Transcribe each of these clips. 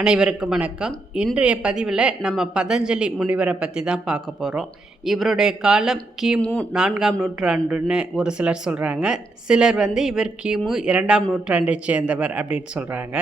அனைவருக்கும் வணக்கம். இன்றைய பதிவில் நம்ம பதஞ்சலி முனிவரை பற்றி தான் பார்க்க போகிறோம் இவருடைய காலம் கிமு நான்காம் நூற்றாண்டுன்னு ஒரு சிலர் சொல்கிறாங்க சிலர் வந்து இவர் கிமு இரண்டாம் நூற்றாண்டை சேர்ந்தவர் அப்படின்னு சொல்கிறாங்க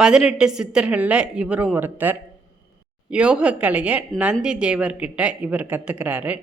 பதினெட்டு சித்தர்களில் இவரும் ஒருத்தர். யோக கலையை நந்தி தேவர்கிட்ட இவர் கற்றுக்கிறாரு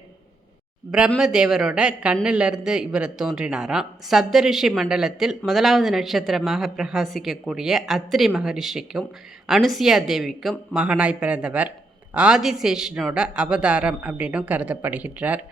பிரம்மதேவரோட கண்ணிலிருந்து இவர் தோன்றினாராம். சப்தரிஷி மண்டலத்தில் முதலாவது நட்சத்திரமாக பிரகாசிக்கக்கூடிய அத்திரி மகரிஷிக்கும் அனுசியா தேவிக்கும் மகனாய் பிறந்தவர். ஆதிசேஷனோட அவதாரம் அப்படின்னும் கருதப்படுகின்றார்.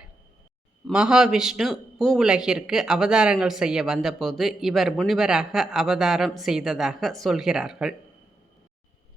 மகாவிஷ்ணு பூ உலகிற்கு அவதாரங்கள் செய்ய வந்தபோது இவர் முனிவராக அவதாரம் செய்ததாக சொல்கிறார்கள்.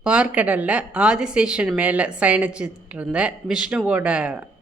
பார்க்கடலில் ஆதிசேஷன் மேலே பயணிச்சிட்டு இருந்த விஷ்ணுவோட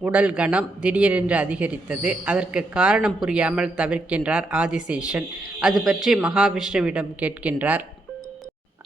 உடல் கணம் திடீரென்று அதிகரித்தது. அதற்கு காரணம் புரியாமல் தவிர்க்கின்றார் ஆதிசேஷன். அது பற்றி மகாவிஷ்ணுவிடம் கேட்கின்றார்.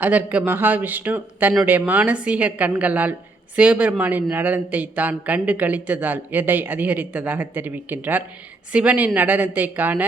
அதற்கு மகாவிஷ்ணு தன்னுடைய மானசீக கண்களால் சிவபெருமானின் நடனத்தை தான் கண்டு கழித்ததால் எதை அதிகரித்ததாக தெரிவிக்கின்றார்? சிவனின் நடனத்தை காண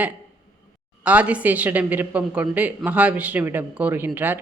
ஆதிசேஷனிடம் விருப்பம் கொண்டு மகாவிஷ்ணுவிடம் கோருகின்றார்.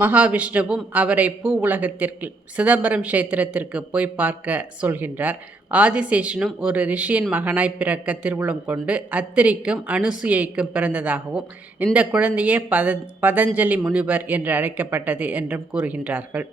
மகாவிஷ்ணுவும் அவரை பூ உலகத்திற்கு சிதம்பரம் கஷேத்திரத்திற்கு போய் பார்க்க சொல்கின்றார். ஆதிசேஷனும் ஒரு ரிஷியின் மகனாய் பிறக்க திருவுளம் கொண்டு அத்திரிக்கும் அனுசுயைக்கும் பிறந்ததாகவும் இந்த குழந்தையே பத பதஞ்சலி முனிவர் என்று அழைக்கப்பட்டது என்றும் கூறுகின்றார்கள்.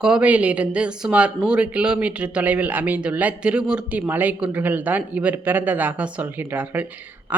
கோவையிலிருந்து சுமார் நூறு கிலோமீட்டர் தொலைவில் அமைந்துள்ள திருமூர்த்தி மலை குன்றுகள்தான் இவர் பிறந்ததாக சொல்கின்றார்கள்.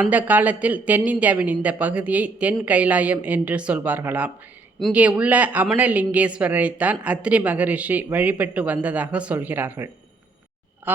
அந்த காலத்தில் தென்னிந்தியாவின் இந்த பகுதியை தென் கைலாயம் என்று சொல்வார்களாம். இங்கே உள்ள அமனலிங்கேஸ்வரரைத்தான் அத்ரி மகரிஷி வழிபட்டு வந்ததாக சொல்கிறார்கள்.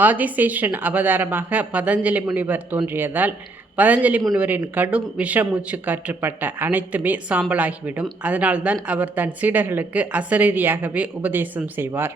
ஆதிசேஷன் அவதாரமாக பதஞ்சலி முனிவர் தோன்றியதால் பதஞ்சலி முனிவரின் கடும் விஷ மூச்சு காற்றுப்பட்ட அனைத்துமே சாம்பலாகிவிடும். அதனால்தான் அவர் தன் சீடர்களுக்கு அசரீரியாகவே உபதேசம் செய்வார்.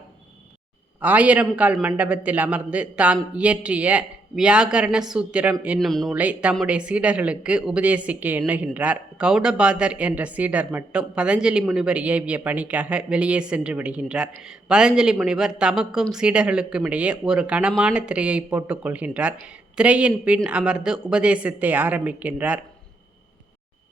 ஆயிரம் கால் மண்டபத்தில் அமர்ந்து தாம் இயற்றிய வியாகரண சூத்திரம் என்னும் நூலை தம்முடைய சீடர்களுக்கு உபதேசிக்க எண்ணுகின்றார். கௌடபாதர் என்ற சீடர் மட்டும் பதஞ்சலி முனிவர் ஏவிய பணிக்காக வெளியே சென்று விடுகின்றார். பதஞ்சலி முனிவர் தமக்கும் சீடர்களுக்கும் இடையே ஒரு கனமான திரையை போட்டுக்கொள்கின்றார் திரையின் பின் அமர்ந்து உபதேசத்தை ஆரம்பிக்கின்றார்.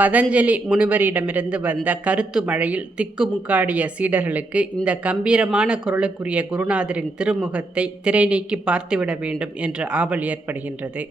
பதஞ்சலி முனிவரிடமிருந்து வந்த கருத்து மழையில் திக்குமுக்காடிய சீடர்களுக்கு இந்த கம்பீரமான குரலுக்குரிய குருநாதரின் திருமுகத்தை திரை நீக்கி பார்த்துவிட வேண்டும் என்ற ஆவல் ஏற்படுகின்றது.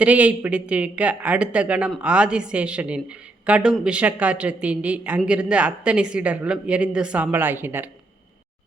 திரையை பிடித்திழுக்க அடுத்த கணம் ஆதிசேஷனின் கடும் விஷக்காற்று தீண்டி அங்கிருந்த அத்தனை சீடர்களும் எரிந்து சாம்பலாகினர்.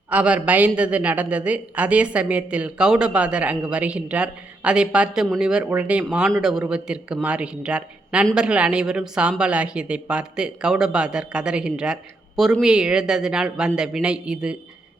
அவர் பயந்தது நடந்தது. அதே சமயத்தில் கௌடபாதர் அங்கு வருகின்றார். அதை பார்த்து முனிவர் உடனே மானுட உருவத்திற்கு மாறுகின்றார். நண்பர்கள் அனைவரும் சாம்பல் ஆகியதை பார்த்து கௌடபாதர் கதறுகின்றார். பொறுமையை இழந்ததினால் வந்த வினை இது.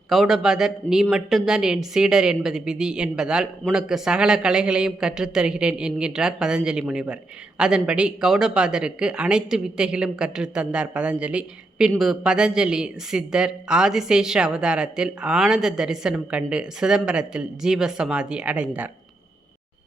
கௌடபாதர் நீ மட்டும்தான் என் சீடர் என்பது விதி என்பதால் உனக்கு சகல கலைகளையும் கற்றுத்தருகிறேன் என்கின்றார் பதஞ்சலி முனிவர். அதன்படி கௌடபாதருக்கு அனைத்து வித்தைகளும் கற்றுத்தந்தார் பதஞ்சலி. பின்பு பதஞ்சலி சித்தர் ஆதிசேஷ அவதாரத்தில் ஆனந்த தரிசனம் கண்டு சிதம்பரத்தில் ஜீவசமாதி அடைந்தார்.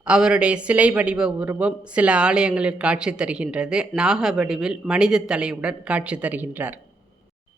அவருடைய சிலை வடிவ உருவம் சில ஆலயங்களில் காட்சி தருகின்றது. நாக வடிவில் மனித தலையுடன் காட்சி தருகின்றார்.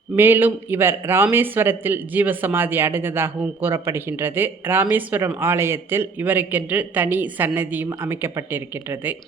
மேலும் இவர் ராமேஸ்வரத்தில் ஜீவசமாதி அடைந்ததாகவும் கூறப்படுகின்றது. ராமேஸ்வரம் ஆலயத்தில் இவருக்கென்று தனி சன்னதியும் அமைக்கப்பட்டிருக்கின்றது.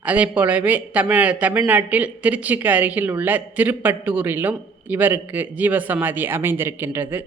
அதே போலவே தமிழ் தமிழ்நாட்டில் திருச்சிக்கு அருகில் உள்ள திருப்பட்டூரிலும் இவருக்கு ஜீவசமாதி அமைந்திருக்கின்றது.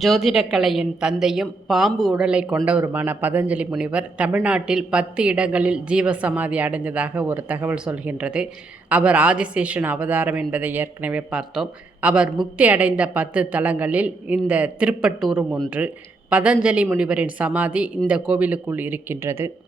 ஜோதிடக்கலையின் தந்தையும் பாம்பு உடலை கொண்டவருமான பதஞ்சலி முனிவர் தமிழ்நாட்டில் பத்து இடங்களில் ஜீவசமாதி அடைந்ததாக ஒரு தகவல் சொல்கின்றது. அவர் ஆதிசேஷன் அவதாரம் என்பதை ஏற்கனவே பார்த்தோம். அவர் முக்தி அடைந்த பத்து தலங்களில் இந்த திருப்பட்டூரும் ஒன்று. பதஞ்சலி முனிவரின் சமாதி இந்த கோவிலுக்குள் இருக்கின்றது.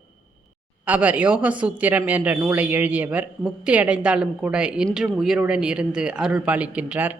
அவர் யோக சூத்திரம் என்ற நூலை எழுதியவர். முக்தி அடைந்தாலும் கூட இன்றும் உயிருடன் இருந்து அருள் பாலிக்கின்றார்.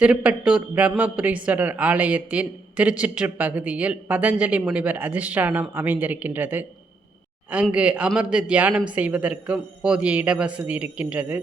திருப்பட்டூர் பிரம்மபுரீஸ்வரர் ஆலயத்தின் திருச்சிற்று பகுதியில் பதஞ்சலி முனிவர் அதிஷ்டானம் அமைந்திருக்கின்றது. அங்கு அமர்ந்து தியானம் செய்வதற்கும் போதிய இடவசதி இருக்கின்றது.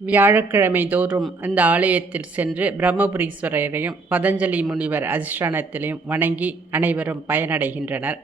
வியாழக்கிழமை தோறும் அந்த ஆலயத்தில் சென்று பிரம்மபுரீஸ்வரரையும் பதஞ்சலி முனிவர் அதிஷ்டானத்திலையும் வணங்கி அனைவரும் பயனடைகின்றனர்.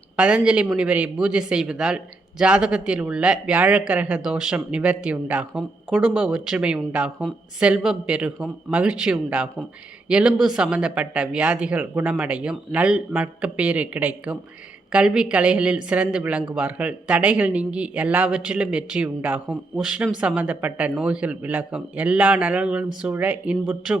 பதஞ்சலி முனிவரை பூஜை செய்வதால் ஜாதகத்தில் உள்ள வியாழக்கரக தோஷம் நிவர்த்தி உண்டாகும் குடும்ப ஒற்றுமை உண்டாகும் செல்வம் பெருகும் மகிழ்ச்சி உண்டாகும். எலும்பு சம்பந்தப்பட்ட வியாதிகள் குணமடையும் நல் மக்கப்பேறு கிடைக்கும். கல்வி கலைகளில் சிறந்து விளங்குவார்கள். தடைகள் நீங்கி எல்லாவற்றிலும் வெற்றி உண்டாகும். உஷ்ணம் சம்பந்தப்பட்ட நோய்கள் விலகும். எல்லா நலன்களும் சூழ இன்புற்று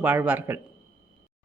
வாழ்வார்கள்.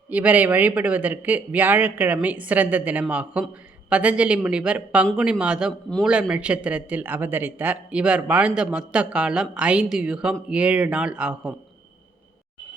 இவரை வழிபடுவதற்கு வியாழக்கிழமை சிறந்த தினமாகும். பதஞ்சலி முனிவர் பங்குனி மாதம் மூல நட்சத்திரத்தில் அவதரித்தார். இவர் வாழ்ந்த மொத்த காலம் ஐந்து யுகம் ஏழு நாள் ஆகும்.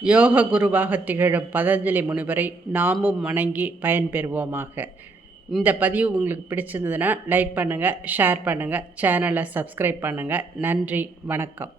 யோக குருவாக திகழும் பதஞ்சலி முனிவரை நாமும் வணங்கி பயன்பெறுவோமாக இந்த பதிவு உங்களுக்கு பிடிச்சிருந்ததுன்னா லைக் பண்ணுங்கள் ஷேர் பண்ணுங்கள் சேனலை சப்ஸ்கிரைப் பண்ணுங்கள் நன்றி வணக்கம்.